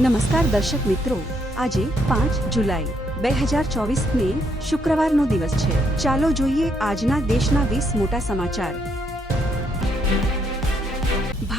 નમસ્કાર દર્શક મિત્રો, આજે પાંચ જુલાઈ, બે હજાર ચોવીસ ને શુક્રવારનો દિવસ છે. ચાલો જોઈએ આજના દેશના વીસ મોટા સમાચાર.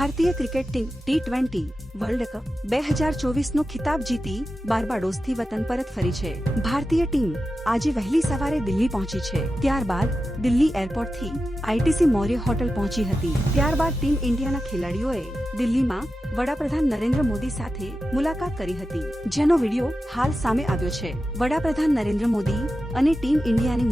ભારતીય cricket team T twenty world cup બે હજાર ચોવીસનો ખિતાબ જીતી બાર્બાડોસથી વતન પરત ફરી છે. ભારતીય ટીમ આજે વહેલી સવારે દિલ્હી પહોંચી છે. ત્યારબાદ દિલ્હી એરપોર્ટથી આઈટીસી મૌર્ય હોટલ પહોંચી હતી. ત્યારબાદ ટીમ ઇન્ડિયાના ખેલાડીઓએ દિલ્હીમાં વડાપ્રધાન નરેન્દ્ર મોદી સાથે મુલાકાત કરી હતી. જેનો વીડિયો હાલ સામે આવ્યો છે. વડાપ્રધાન નરેન્દ્ર મોદી અને ટીમ ઇન્ડિયાની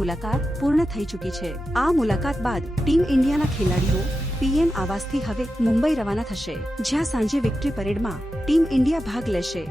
મુલાકાત પૂર્ણ થઈ ચૂકી છે. આ મુલાકાત બાદ ટીમ ઇન્ડિયાના ખેલાડીઓ પીએમ આવાસથી હવે મુંબઈ રવાના થશે, જ્યાં સાંજે વિક્ટરી પરેડમાં ટીમ ઇન્ડિયા ભાગ લેશે.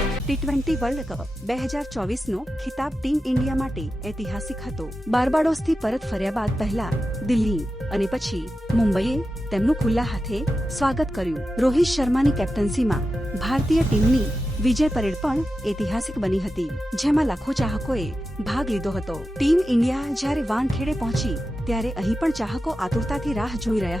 ટી ટ્વેન્ટી વર્લ્ડ કપ બે હજાર ચોવીસનો ખિતાબ ટીમ ઇન્ડિયા માટે ઐતિહાસિક હતો. બાર્બાડોસથી પરત ફર્યા બાદ પહેલા દિલ્હી અને પછી મુંબઈએ તેમનું ખુલ્લા હાથે સ્વાગત કર્યું. રોહિત શર્માની કેપ્ટન્સીમાં ભારતીય ટીમની વિજય પરેડ પણ ઐતિહાસિક બની હતી, જેમાં લાખો ચાહકોએ ભાગ લીધો હતો. ટીમ ઇન્ડિયા જ્યારે વાનખેડે પહોંચી, ત્યારે અહીં પણ ચાહકો આતુરતાથી રાહ જોઈ રહ્યા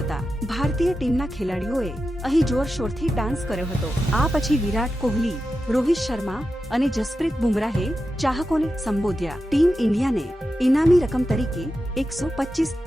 હતા. ભારતીય ટીમના ખેલાડીઓએ અહીં જોરશોરથી ડાન્સ કર્યો હતો. આ પછી વિરાટ કોહલી, રોહિત શર્મા અને જસપ્રીત બુમરાહે ચાહકોને સંબોધ્યા. ટીમ ઇન્ડિયાને ઇનામી રકમ તરીકે એકસો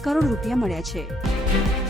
કરોડ રૂપિયા મળ્યા છે.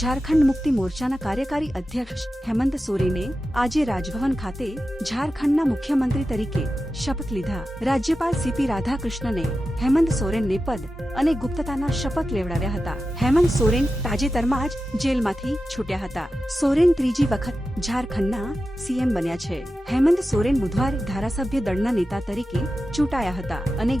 ઝારખંડ મુક્તિ મોરચાના કાર્યકારી અધ્યક્ષ હેમંત સોરેને આજે રાજભવન ખાતે ઝારખંડના મુખ્યમંત્રી તરીકે શપથ લીધા. રાજ્યપાલ સીપી રાધાકૃષ્ણને હેમંત સોરેનને પદ અને ગુપ્તતાના શપથ લેવડાવ્યા હતા. હેમંત સોરેન તાજેતરમાં જ જેલમાંથી છૂટ્યા હતા. સોરેન ત્રીજી વખત ઝારખંડના સીએમ બન્યા છે. હેમંત સોરેન બુધવારે ધારાસભ્ય દળના નેતા તરીકે ચૂંટાયા હતા અને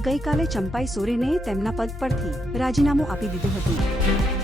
ગઈકાલે ચંપાઈ સોરેને તેમના પદ પરથી રાજીનામું આપી દીધું હતું.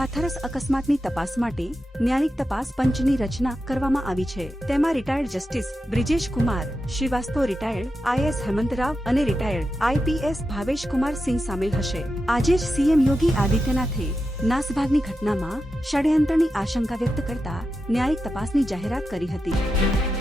હાથરસ અકસ્માતની તપાસ માટે ન્યાયિક તપાસ પંચની રચના કરવામાં આવી છે. તેમાં retired justice Brijesh Kumar, Shrivastava retired IAS Hemantrao અને રિટાયર્ડ આઈપીએસ ભાવેશ કુમાર સિંહ સામેલ હશે. આજે જ સીએમ યોગી આદિત્યનાથે નાસભાગની ઘટનામાં ષડયંત્રની આશંકા વ્યક્ત કરતા ન્યાયિક તપાસની જાહેરાત કરી હતી.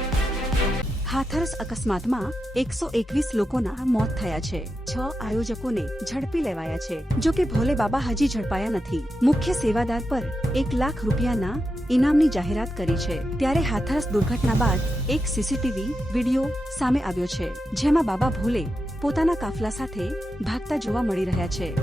હાથરસ અકસ્માતમાં એકસો એકવીસ લોકોના મોત થયા છે. છ આયોજકોને ઝડપી લેવાયા છે. જો કે ભોલે બાબા હજી ઝડપાયા નથી. મુખ્ય સેવાદાર પર એક લાખ રૂપિયાના ઇનામની જાહેરાત કરી છે. ત્યારે હાથરસ દુર્ઘટના બાદ એક સીસીટીવી વીડિયો સામે આવ્યો છે, જેમાં બાબા ભોલે પોતાના કાફલા સાથે ભાગતા જોવા મળી રહ્યા છે.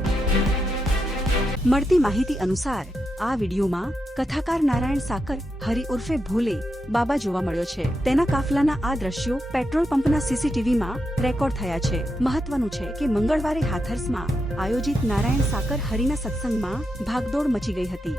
મળતી માહિતી અનુસાર આ વિડીયોમાં કથાકાર નારાયણ સાકર, હરિ ઉર્ફે ભોલે, બાબા જોવા મળ્યો છે. તેના કાફલાના આ દ્રશ્યો પેટ્રોલ પંપના સીસીટીવીમાં રેકોર્ડ થયા છે. મહત્વનું છે કે મંગળવારે હાથર્સમાં આયોજિત નારાયણ સાકર હરિના સત્સંગમાં ભાગદોડ મચી ગઈ હતી.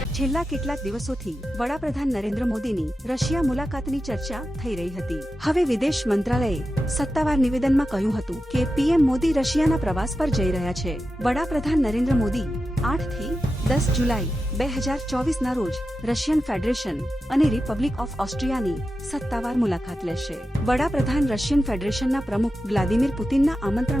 છેલ્લા કેટલાક દિવસોથી વડાપ્રધાન નરેન્દ્ર મોદીની રશિયા મુલાકાતની ચર્ચા થઈ રહી હતી. હવે વિદેશ મંત્રાલયે સત્તાવાર નિવેદનમાં કહ્યું હતું કે, પીએમ મોદી રશિયાના પ્રવાસ પર જઈ રહ્યા છે. વડાપ્રધાન નરેન્દ્ર મોદી આઠથી દસ જુલાઈ બે હજાર ચોવીસ ના રોજ રશિયન ફેડરેશન અને રિપબ્લિક ઓફ ઓસ્ટ્રિયાની સત્તાવાર મુલાકાત લેશે. વડાપ્રધાન રશિયન ફેડરેશનના પ્રમુખ વ્લાદિમીર પુતિનના આમંત્રણ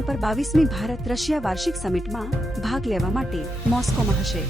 પર બાવીસમી ભારત રશિયા વાર્ષિક સમિટમાં ભાગ લેવા માટે મોસ્કોમાં હશે.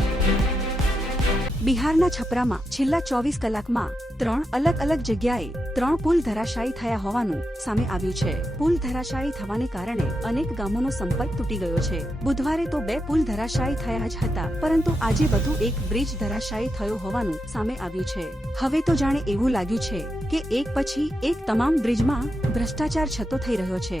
બિહારના છપરામાં છેલ્લા ચોવીસ કલાકમાં ત્રણ અલગ અલગ જગ્યાએ ત્રણ પુલ ધરાશાયી થયા હોવાનું સામે આવ્યું છે. પુલ ધરાશાયી થવાને કારણે અનેક ગામોનો સંપર્ક તૂટી ગયો છે. બુધવારે તો બે પુલ ધરાશાયી થયા જ હતા, પરંતુ આજે વધુ એક બ્રિજ ધરાશાયી થયો હોવાનું સામે આવ્યું છે. હવે તો જાણે એવું લાગ્યું છે કે એક પછી એક તમામ બ્રિજમાં ભ્રષ્ટાચાર છતો થઈ રહ્યો છે.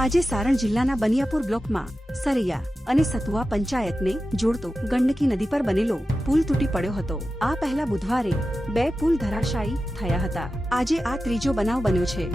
આજે સારણ જિલ્લાના બનિયાપુર બ્લોકમાં સરૈયા અને સતુઆ પંચાયતને જોડતો ગંડકી નદી પર બનેલો પુલ તૂટી પડ્યો હતો. આ પહેલા બુધવારે બે પુલ ધરાશાયી થયા હતા. આજે આ ત્રીજો બનાવ બન્યો છે.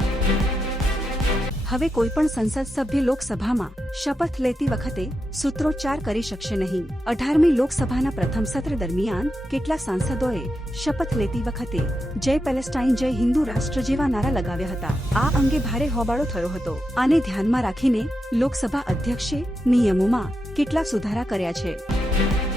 હવે કોઈ પણ સંસદ સભ્ય લોકસભામાં શપથ લેતી વખતે સૂત્રોચ્ચાર કરી શકશે નહીં. અઢારમી લોકસભાના પ્રથમ સત્ર દરમિયાન કેટલા સાંસદોએ શપથ લેતી વખતે જય પેલેસ્ટાઇન, જય હિન્દુ રાષ્ટ્ર જેવા નારા લગાવ્યા હતા? આ અંગે ભારે હોબાળો થયો હતો. આને ધ્યાનમાં રાખીને લોકસભા અધ્યક્ષે નિયમોમાં કેટલા સુધારા કર્યા છે?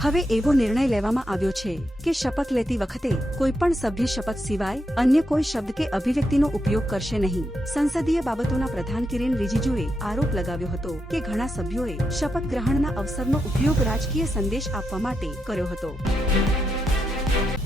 હવે એવો નિર્ણય લેવામાં આવ્યો છે કે શપથ લેતી વખતે કોઈ પણ સભ્ય શપથ સિવાય અન્ય કોઈ શબ્દ કે અભિવ્યક્તિનો ઉપયોગ કરશે નહીં. સંસદીય બાબતોના પ્રધાન કિરેન રિજિજુએ આરોપ લગાવ્યો હતો કે ઘણા સભ્યોએ શપથ ગ્રહણના અવસરનો ઉપયોગ રાજકીય સંદેશ આપવા માટે કર્યો હતો.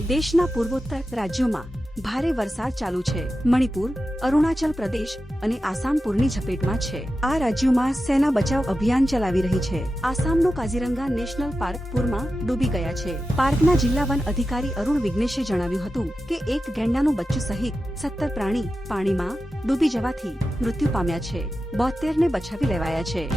દેશના પૂર્વોત્તર રાજ્યોમાં ભારે વરસાદ ચાલુ છે. મણિપુર, અરુણાચલ પ્રદેશ અને આસામ પૂરની ઝપેટમાં છે. આ રાજ્યોમાં સેના બચાવ અભિયાન ચલાવી રહી છે. આસામનો કાઝીરંગા નેશનલ પાર્ક પૂરમાં ડૂબી ગયા છે. પાર્કના જિલ્લા વન અધિકારી અરુણ વિઘ્નેશે જણાવ્યું હતું કે એક ગેંડાનું બચ્ચું સહિત સત્તર પ્રાણી પાણીમાં ડૂબી જવાથી મૃત્યુ પામ્યા છે. બોતેરને બચાવી લેવાયા છે.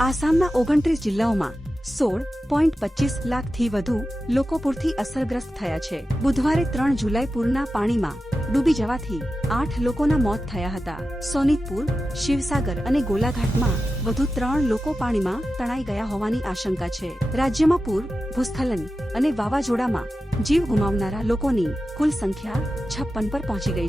આસામના ઓગણત્રીસ જિલ્લાઓમાં સોળ પોઈન્ટ પચીસ લાખથી વધુ લોકો પૂરથી અસરગ્રસ્ત થયા છે. બુધવારે ત્રણ જુલાઈ પૂરના પાણીમાં ડૂબી જવાથી આઠ લોકોના મોત થયા હતા. સોનિતપુર, શિવસાગર અને ગોલાઘાટમાં વધુ ત્રણ લોકો પાણીમાં તણાઈ ગયા હોવાની આશંકા છે. રાજ્યમાં પૂર, ભૂસ્ખલન અને વાવાઝોડામાં જીવ ગુમાવનારા લોકોની કુલ સંખ્યા છપ્પન પર પહોંચી ગઈ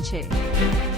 છે.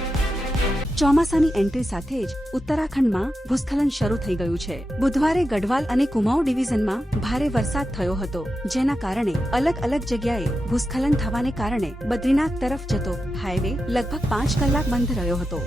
ચોમાસાની એન્ટ્રી સાથે જ ઉત્તરાખંડમાં ભૂસ્ખલન શરૂ થઈ ગયું છે. બુધવારે ગઢવાલ અને કુમાઉ ડિવિઝનમાં ભારે વરસાદ થયો હતો, જેના કારણે અલગ અલગ જગ્યાએ ભૂસ્ખલન થવાને કારણે બદ્રીનાથ તરફ જતો હાઈવે લગભગ પાંચ કલાક બંધ રહ્યો હતો.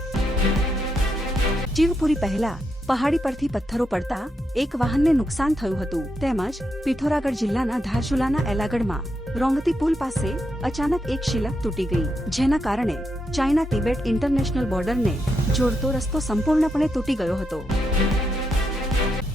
શિવપુરી પહેલા પહાડી પરથી પથ્થરો પડતા એક વાહનને નુકસાન થયું હતું. તેમજ પિથોરાગઢ જિલ્લાના ધારચુલાના એલાગઢમાં રોંગતી પુલ પાસે અચાનક એક શિલક તૂટી ગઈ. જેના કારણે ચાઇના તિબેટ ઇન્ટરનેશનલ બોર્ડરને જોડતો રસ્તો સંપૂર્ણપણે તૂટી ગયો હતો.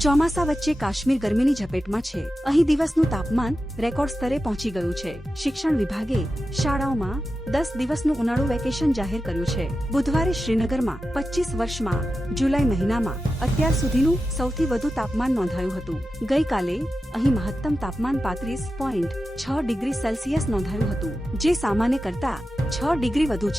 ચોમાસા વચ્ચે કાશ્મીર ગરમીની ઝપેટમાં છે. અહીં દિવસનું તાપમાન રેકોર્ડ સ્તરે પહોંચી ગયું છે. શિક્ષણ વિભાગે શાળાઓમાં દસ દિવસનું ઉનાળુ વેકેશન જાહેર કર્યું છે. બુધવારે શ્રીનગરમાં પચીસ વર્ષમાં જુલાઈ મહિનામાં અત્યાર સુધીનું સૌથી વધુ તાપમાન નોંધાયું હતું. ગઈકાલે અહીં મહત્તમ તાપમાન પાંત્રીસ પોઈન્ટ છ ડિગ્રી સેલ્સિયસ નોંધાયું હતું, જે સામાન્ય કરતા છ ડિગ્રી વધુ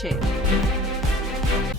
છે.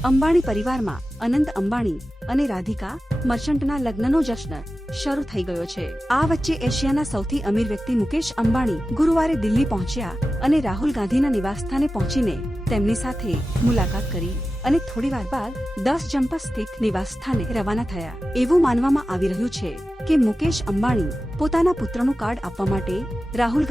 અંબાણી પરિવારમાં અનંત અંબાણી અને રાધિકા મર્ચન્ટના લગ્નનો જશ્ન શરૂ થઈ ગયો છે. આ વચ્ચે એશિયાના સૌથી અમીર વ્યક્તિ મુકેશ અંબાણી ગુરુવારે દિલ્હી પહોંચ્યા અને રાહુલ ગાંધીના નિવાસસ્થાને પહોંચીને તેમની સાથે મુલાકાત કરી અને થોડીવાર બાદ દસ જમ્પર સ્થિત નિવાસસ્થાને રવાના થયા. એવું માનવામાં આવી રહ્યું છે કે મુકેશ અંબાણી પોતાના પુત્રનું કાર્ડ આપવા માટે રાહુલ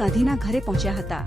ગાંધીના ઘરે પહોંચ્યા હતા.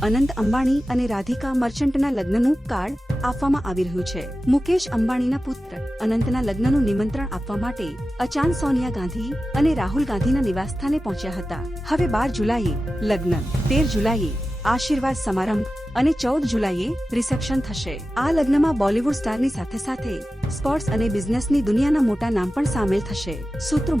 અનંત અંબાણી અને રાધિકા મર્ચન્ટના લગ્નનું કાર્ડ આપવામાં આવી રહ્યું છે. મુકેશ અંબાણીના પુત્ર અનંતના લગ્નનું નિમંત્રણ આપવા માટે અચાન સોનિયા ગાંધી અને રાહુલ ગાંધીના નિવાસસ્થાને પહોંચ્યા હતા. હવે બાર જુલાઈએ લગ્ન, તેર જુલાઈએ આશીર્વાદ સમારંભ અને ચૌદ જુલાઈએ રિસેપ્શન થશે. આ લગ્નમાં બોલિવૂડ સ્ટારની સાથે સાથે સ્પોર્ટ્સ અને બિઝનેસની દુનિયાના મોટા નામ પણ સામેલ થશે. સૂત્રો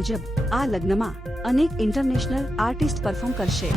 મુજબ આ લગ્નમાં અનેક ઇન્ટરનેશનલ આર્ટિસ્ટ પરફોર્મ કરશે.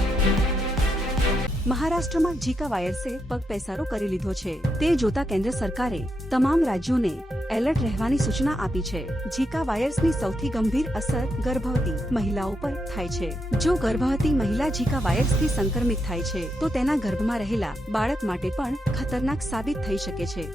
મહારાષ્ટ્રમાં ઝીકા વાયરસે પગ પેસારો કરી લીધો છે. તે જોતા કેન્દ્ર સરકારે તમામ રાજ્યોને એલર્ટ રહેવાની સૂચના આપી છે. ઝીકા વાયરસની સૌથી ગંભીર અસર ગર્ભવતી મહિલાઓ પર થાય છે. જો ગર્ભવતી મહિલા ઝીકા વાયરસથી સંક્રમિત થાય છે, તો તેના ગર્ભમાં રહેલા બાળક માટે પણ ખતરનાક સાબિત થઈ શકે છે.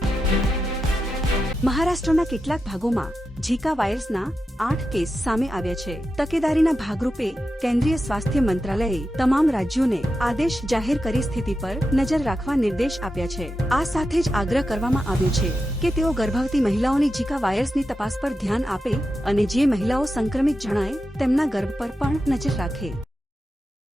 મહારાષ્ટ્રના કેટલાક ભાગોમાં ઝીકા વાયરસના આઠ કેસ સામે આવ્યા છે. તકેદારીના ભાગરૂપે કેન્દ્રીય સ્વાસ્થ્ય મંત્રાલયે તમામ રાજ્યોને આદેશ જાહેર કરી સ્થિતિ પર નજર રાખવા નિર્દેશ આપ્યા છે. આ સાથે જ આગ્રહ કરવામાં આવ્યો છે કે તેઓ ગર્ભવતી મહિલાઓની ઝીકા વાયરસની તપાસ પર ધ્યાન આપે અને જે મહિલાઓ સંક્રમિત જણાય તેમના ગર્ભ પર પણ નજર રાખે.